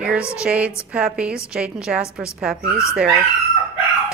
Here's Jade's puppies, Jade and Jasper's puppies. They're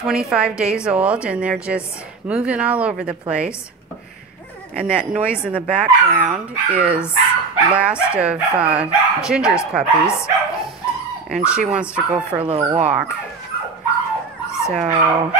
25 days old and they're just moving all over the place. And that noise in the background is last of uh, Ginger's puppies. And she wants to go for a little walk. So,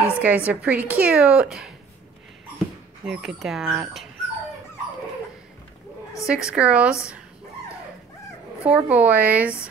these guys are pretty cute. Look at that. Six girls, four boys.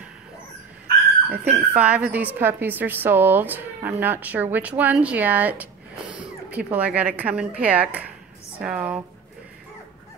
I think five of these puppies are sold. I'm not sure which ones yet. People are going to come and pick. So,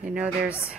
you know there's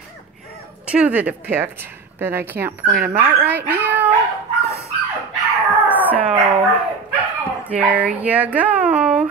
two that have picked, but I can't point them out right now. So, there you go.